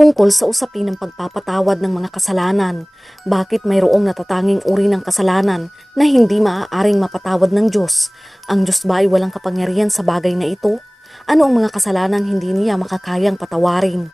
tungkol sa usapin ng pagpapatawad ng mga kasalanan. Bakit mayroong natatanging uri ng kasalanan na hindi maaaring mapatawad ng Diyos? Ang Diyos ba ay walang kapangyarihan sa bagay na ito? Ano ang mga kasalanan hindi niya makakayang patawarin?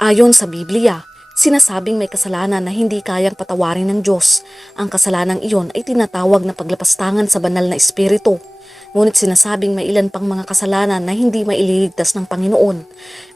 Ayon sa Biblia, sinasabing may kasalanan na hindi kayang patawarin ng Diyos. Ang kasalanang iyon ay tinatawag na paglapastangan sa banal na espiritu. Ngunit sinasabing may ilan pang mga kasalanan na hindi maililigtas ng Panginoon.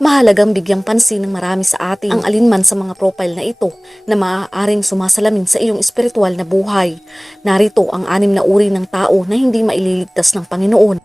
Mahalagang bigyang pansin ng marami sa atin ang alinman sa mga profile na ito na maaaring sumasalamin sa iyong espiritual na buhay. Narito ang anim na uri ng tao na hindi maililigtas ng Panginoon.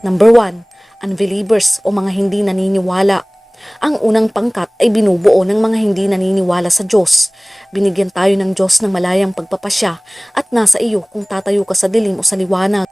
Number 1. Unbelievers o mga hindi naniniwala. Ang unang pangkat ay binubuo ng mga hindi naniniwala sa Diyos. Binigyan tayo ng Diyos ng malayang pagpapasya at nasa iyo kung tatayo ka sa dilim o sa liwanag.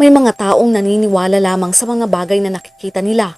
May mga taong naniniwala lamang sa mga bagay na nakikita nila.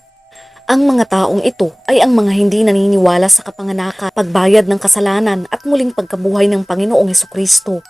Ang mga taong ito ay ang mga hindi naniniwala sa kapanganakan, pagbayad ng kasalanan at muling pagkabuhay ng Panginoong Kristo.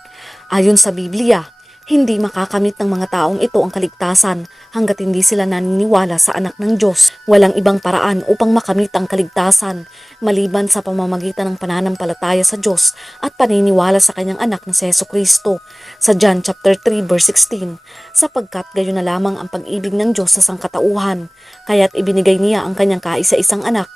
Ayon sa Biblia, hindi makakamit ng mga taong ito ang kaligtasan hanggat hindi sila naniniwala sa anak ng Diyos. Walang ibang paraan upang makamit ang kaligtasan maliban sa pamamagitan ng pananampalataya sa Diyos at paniniwala sa kanyang anak na si Yeso Kristo. Sa John chapter 3 verse 16, sapagkat gayon na lamang ang pag-ibig ng Diyos sa sangkatauhan, kaya't ibinigay niya ang kanyang kaisa-isang anak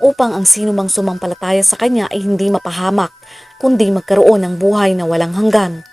upang ang sinumang sumampalataya sa kanya ay hindi mapahamak, kundi magkaroon ng buhay na walang hanggan.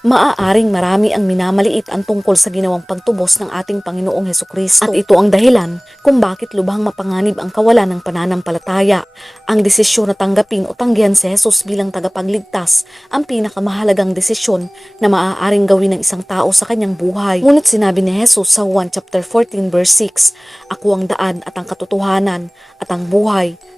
Maaaring marami ang minamaliit ang tungkol sa ginawang pagtubos ng ating Panginoong Heso Kristo. At ito ang dahilan kung bakit lubhang mapanganib ang kawalan ng pananampalataya. Ang desisyon na tanggapin o tanggihan si Jesus bilang tagapagligtas ang pinakamahalagang desisyon na maaaring gawin ng isang tao sa kanyang buhay. Ngunit sinabi ni Jesus sa 1 chapter 14 verse 6, Ako ang daan at ang katotohanan at ang buhay.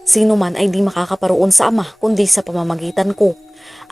Sino man ay di makakaparoon sa Ama kundi sa pamamagitan ko.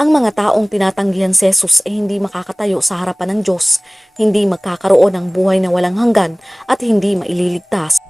Ang mga taong tinatanggihan si Jesus ay hindi makakatayo sa harapan ng Diyos, hindi magkakaroon ng buhay na walang hanggan at hindi maililigtas.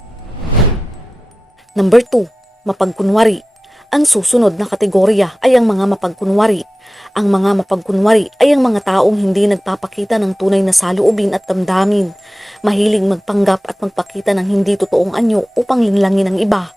Number 2, mapagkunwari. Ang susunod na kategorya ay ang mga mapagkunwari. Ang mga mapagkunwari ay ang mga taong hindi nagpapakita ng tunay na saloobin at damdamin. Mahilig magpanggap at magpakita ng hindi totoong anyo upang linlangin ang iba.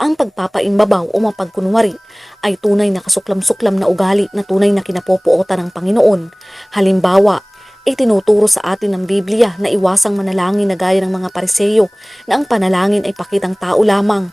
Ang pagpapaimbabaw o mapagkunwari ay tunay na kasuklam-suklam na ugali na tunay na kinapopuotan ng Panginoon. Halimbawa, itinuturo sa atin ng Biblia na iwasang manalangin na gaya ng mga pariseyo na ang panalangin ay pakitang tao lamang.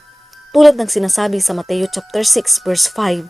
Tulad ng sinasabi sa Mateo chapter 6 verse 5.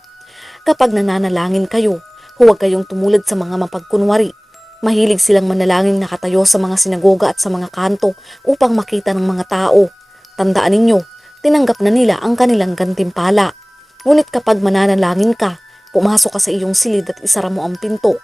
Kapag nananalangin kayo, huwag kayong tumulad sa mga mapagkunwari. Mahilig silang manalangin nakatayo sa mga sinagoga at sa mga kanto upang makita ng mga tao. Tandaan ninyo, tinanggap na nila ang kanilang gantimpala. Ngunit kapag mananalangin ka, pumasok ka sa iyong silid at isara mo ang pinto.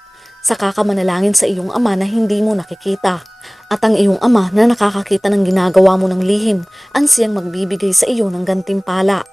Saka ka manalangin sa iyong ama na hindi mo nakikita. At ang iyong ama na nakakakita ng ginagawa mo ng lihim, ang siyang magbibigay sa iyo ng gantimpala.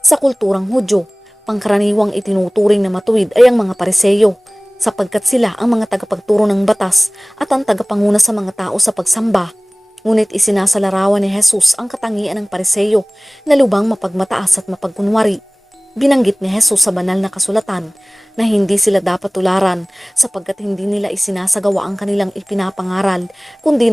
Sa kulturang Hudyo, pangkaraniwang itinuturing na matuwid ay ang mga pariseyo sapagkat sila ang mga tagapagturo ng batas at ang tagapanguna sa mga tao sa pagsamba Ngunit isinasalarawan ni Jesus ang katangian ng pariseyo na lubang mapagmataas at mapagkunwari. Binanggit ni Jesus sa banal na kasulatan na hindi sila dapat tularan sapagkat hindi nila isinasagawa ang kanilang ipinapangaral kundi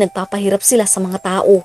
nagpapahirap sila sa mga tao.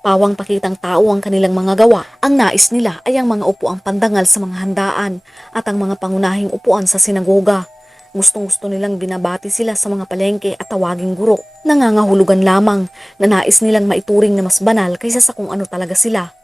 Pawang pakitang tao ang kanilang mga gawa. Ang nais nila ay ang mga upuang pandangal sa mga handaan at ang mga pangunahing upuan sa sinagoga. Gustong gusto nilang binabati sila sa mga palengke at tawaging guro. Nangangahulugan lamang na nais nilang maituring na mas banal kaysa sa kung ano talaga sila.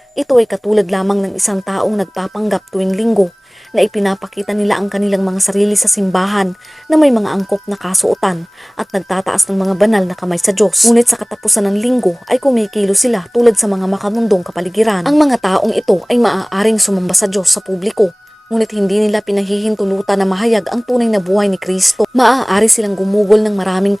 Ito ay katulad lamang ng isang taong nagpapanggap tuwing linggo na ipinapakita nila ang kanilang mga sarili sa simbahan na may mga angkop na kasuotan at nagtataas ng mga banal na kamay sa Diyos. Ngunit sa katapusan ng linggo ay kumikilo sila tulad sa mga makamundong kapaligiran. Ang mga taong ito ay maaaring sumamba sa Diyos sa publiko ngunit hindi nila pinahihintulutan na mahayag ang tunay na buhay ni Kristo. Maaari silang gumugol ng maraming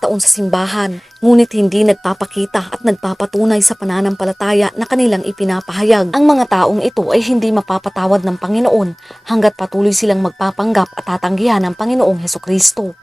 taon sa simbahan, ngunit hindi nagpapakita at nagpapatunay sa pananampalataya na kanilang ipinapahayag. Ang mga taong ito ay hindi mapapatawad ng Panginoon hanggat patuloy silang magpapanggap at tatanggihan ng Panginoong Heso Kristo.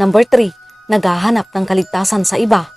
Number 3. Naghahanap ng kaligtasan sa iba.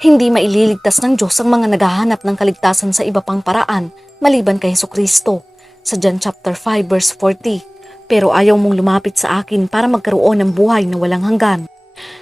Hindi maililigtas ng Diyos ang mga naghahanap ng kaligtasan sa iba pang paraan maliban kay Heso Kristo sa John chapter 5 verse 40. Pero ayaw mong lumapit sa akin para magkaroon ng buhay na walang hanggan.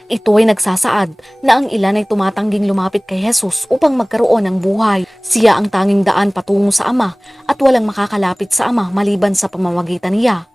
Ito ay nagsasaad na ang ilan ay tumatangging lumapit kay Jesus upang magkaroon ng buhay. Siya ang tanging daan patungo sa Ama at walang makakalapit sa Ama maliban sa pamamagitan niya.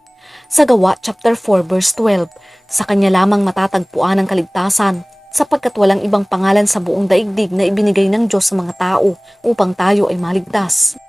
Sa Gawa chapter 4 verse 12, sa kanya lamang matatagpuan ang kaligtasan sapagkat walang ibang pangalan sa buong daigdig na ibinigay ng Diyos sa mga tao upang tayo ay maligtas.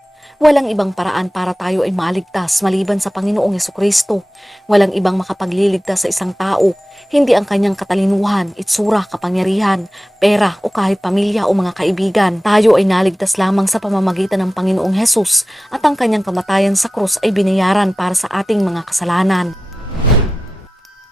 Walang ibang paraan para tayo ay maligtas maliban sa Panginoong Kristo. Walang ibang makapagliligtas sa isang tao, hindi ang kanyang katalinuhan, itsura, kapangyarihan, pera o kahit pamilya o mga kaibigan. Tayo ay naligtas lamang sa pamamagitan ng Panginoong Hesus at ang kanyang kamatayan sa krus ay binayaran para sa ating mga kasalanan.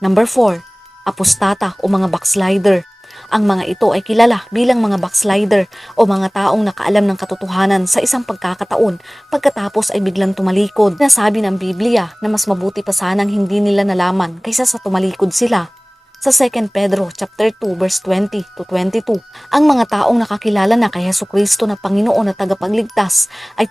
Number 4. Apostata o mga backslider. Ang mga ito ay kilala bilang mga backslider o mga taong nakaalam ng katotohanan sa isang pagkakataon pagkatapos ay biglang tumalikod. Nasabi ng Biblia na mas mabuti pa sanang hindi nila nalaman kaysa sa tumalikod sila. Sa 2 Pedro chapter 2 verse 20 to 22, ang mga taong nakakilala na kay Heso Kristo na Panginoon na tagapagligtas ay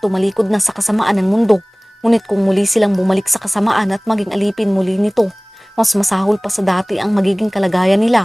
tumalikod na sa kasamaan ng mundo. Ngunit kung muli silang bumalik sa kasamaan at maging alipin muli nito, mas masahol pa sa dati ang magiging kalagayan nila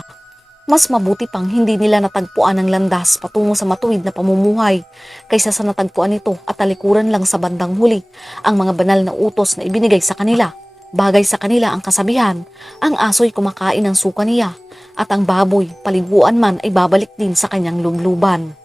mas mabuti pang hindi nila natagpuan ang landas patungo sa matuwid na pamumuhay kaysa sa natagpuan nito at talikuran lang sa bandang huli ang mga banal na utos na ibinigay sa kanila. Bagay sa kanila ang kasabihan, ang aso'y kumakain ng suka niya at ang baboy, paliguan man ay babalik din sa kanyang lubluban.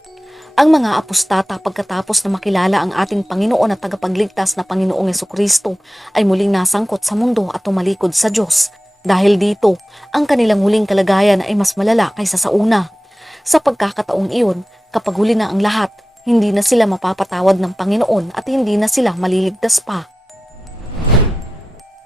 Ang mga apostata pagkatapos na makilala ang ating Panginoon at tagapagligtas na Panginoong Yeso Kristo ay muling nasangkot sa mundo at tumalikod sa Diyos dahil dito, ang kanilang huling kalagayan ay mas malala kaysa sa una. Sa pagkakataong iyon, kapag huli na ang lahat, hindi na sila mapapatawad ng Panginoon at hindi na sila maliligtas pa.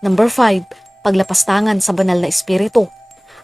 Number 5. Paglapastangan sa banal na espiritu.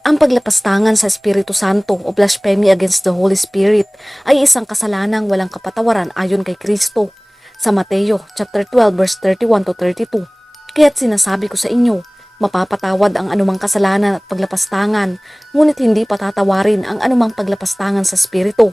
Ang paglapastangan sa Espiritu Santo o blasphemy against the Holy Spirit ay isang kasalanang walang kapatawaran ayon kay Kristo. Sa Mateo chapter 12 verse 31 to 32. Kaya't sinasabi ko sa inyo, Mapapatawad ang anumang kasalanan at paglapastangan, ngunit hindi patatawarin ang anumang paglapastangan sa Espiritu.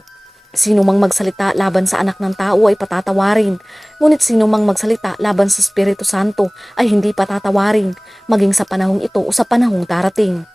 Sino mang magsalita laban sa anak ng tao ay patatawarin, ngunit sino mang magsalita laban sa Espiritu Santo ay hindi patatawarin, maging sa panahong ito o sa panahong darating.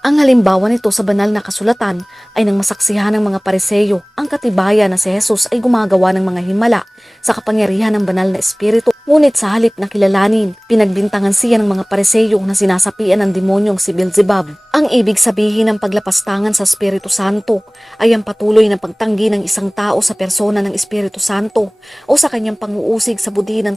Ang halimbawa nito sa banal na kasulatan ay nang masaksihan ng mga pariseyo ang katibayan na si Jesus ay gumagawa ng mga himala sa kapangyarihan ng banal na espiritu. Ngunit sa halip na kilalanin, pinagbintangan siya ng mga pariseyo na sinasapian ng demonyong si Beelzebub. Ang ibig sabihin ng paglapastangan sa Espiritu Santo ay ang patuloy na pagtanggi ng isang tao sa persona ng Espiritu Santo o sa kanyang panguusig sa budi ng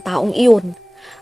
taong iyon.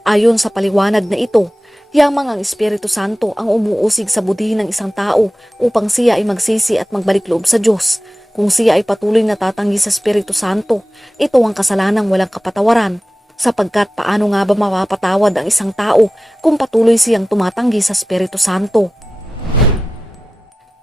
Ayon sa paliwanag na ito, Yamang ang Espiritu Santo ang umuusig sa budhi ng isang tao upang siya ay magsisi at magbalik loob sa Diyos. Kung siya ay patuloy na tatanggi sa Espiritu Santo, ito ang kasalanang walang kapatawaran. Sapagkat paano nga ba mapapatawad ang isang tao kung patuloy siyang tumatanggi sa Espiritu Santo?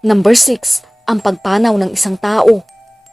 Number 6. Ang pagpanaw ng isang tao.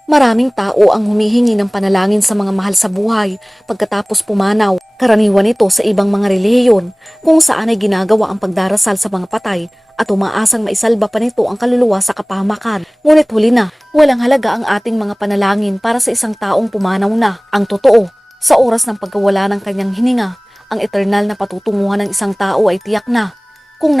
Maraming tao ang humihingi ng panalangin sa mga mahal sa buhay pagkatapos pumanaw. Karaniwan ito sa ibang mga relihiyon kung saan ay ginagawa ang pagdarasal sa mga patay at umaasang maisalba pa nito ang kaluluwa sa kapahamakan. Ngunit huli na, walang halaga ang ating mga panalangin para sa isang taong pumanaw na. Ang totoo, sa oras ng pagkawala ng kanyang hininga, ang eternal na patutunguhan ng isang tao ay tiyak na kung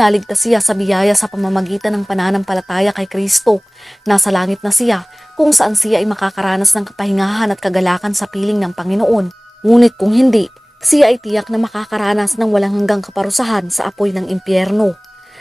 naligtas siya sa biyaya sa pamamagitan ng pananampalataya kay Kristo. Nasa langit na siya kung saan siya ay makakaranas ng kapahingahan at kagalakan sa piling ng Panginoon. Ngunit kung hindi, siya ay tiyak na makakaranas ng walang hanggang kaparusahan sa apoy ng impyerno.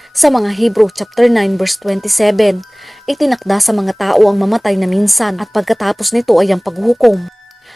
Sa mga Hebrew chapter 9 verse 27, itinakda sa mga tao ang mamatay na minsan at pagkatapos nito ay ang paghukom.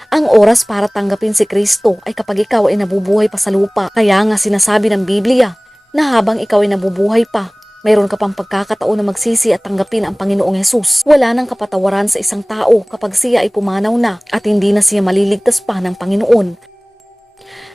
Ang oras para tanggapin si Kristo ay kapag ikaw ay nabubuhay pa sa lupa. Kaya nga sinasabi ng Biblia na habang ikaw ay nabubuhay pa, mayroon ka pang pagkakataon na magsisi at tanggapin ang Panginoong Yesus. Wala nang kapatawaran sa isang tao kapag siya ay pumanaw na at hindi na siya maliligtas pa ng Panginoon.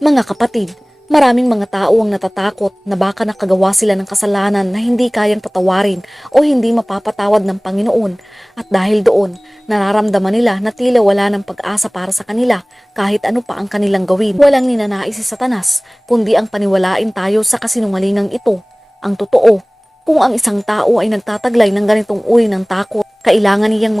Mga kapatid, maraming mga tao ang natatakot na baka nakagawa sila ng kasalanan na hindi kayang patawarin o hindi mapapatawad ng Panginoon at dahil doon, nararamdaman nila na tila wala ng pag-asa para sa kanila kahit ano pa ang kanilang gawin. Walang ninanais si Satanas, kundi ang paniwalain tayo sa kasinungalingang ito. Ang totoo, kung ang isang tao ay nagtataglay ng ganitong uri ng takot, kailangan niyang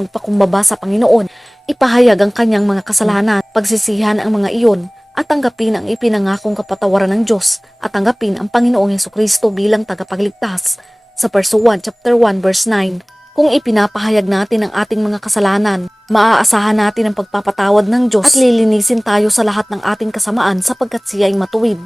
magpakumbaba sa Panginoon, ipahayag ang kanyang mga kasalanan, pagsisihan ang mga iyon, at tanggapin ang ipinangakong kapatawaran ng Diyos at tanggapin ang Panginoong Yeso Kristo bilang tagapagligtas. Sa verse 1, chapter 1, verse 9, kung ipinapahayag natin ang ating mga kasalanan, maaasahan natin ang pagpapatawad ng Diyos at lilinisin tayo sa lahat ng ating kasamaan sapagkat siya ay matuwid.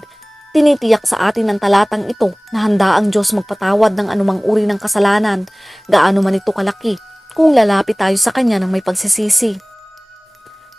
Tinitiyak sa atin ng talatang ito na handa ang Diyos magpatawad ng anumang uri ng kasalanan, gaano man ito kalaki, kung lalapit tayo sa Kanya ng may pagsisisi.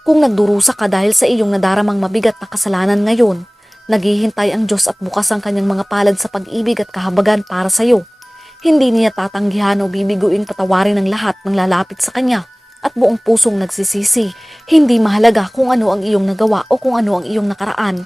Kung nagdurusa ka dahil sa iyong nadaramang mabigat na kasalanan ngayon, naghihintay ang Diyos at bukas ang kanyang mga palad sa pag-ibig at kahabagan para sa iyo. Hindi niya tatanggihan o bibiguin patawarin ng lahat ng lalapit sa kanya at buong pusong nagsisisi. Hindi mahalaga kung ano ang iyong nagawa o kung ano ang iyong nakaraan.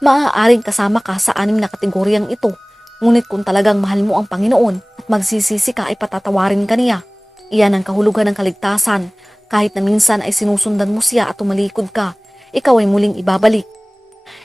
Maaaring kasama ka sa anim na kategoryang ito. Ngunit kung talagang mahal mo ang Panginoon at magsisisi ka ay patatawarin ka niya. Iyan ang kahulugan ng kaligtasan. Kahit na minsan ay sinusundan mo siya at tumalikod ka, ikaw ay muling ibabalik.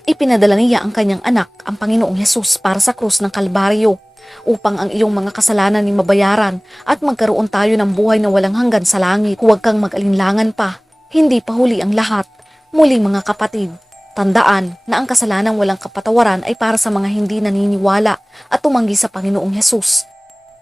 Ipinadala niya ang kanyang anak, ang Panginoong Hesus para sa krus ng Kalbaryo upang ang iyong mga kasalanan ay mabayaran at magkaroon tayo ng buhay na walang hanggan sa langit. Huwag kang mag-alinlangan pa. Hindi pa huli ang lahat. Muli mga kapatid, tandaan na ang kasalanang walang kapatawaran ay para sa mga hindi naniniwala at tumanggi sa Panginoong Hesus.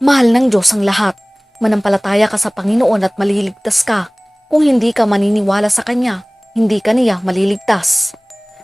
Mahal ng Diyos ang lahat. Manampalataya ka sa Panginoon at maliligtas ka. Kung hindi ka maniniwala sa Kanya, hindi ka niya maliligtas.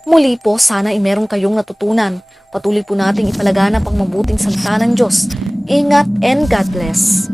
Muli po, sana ay meron kayong natutunan. Patuloy po nating ipalaganap ang mabuting salita ng Diyos. Ingat and God bless.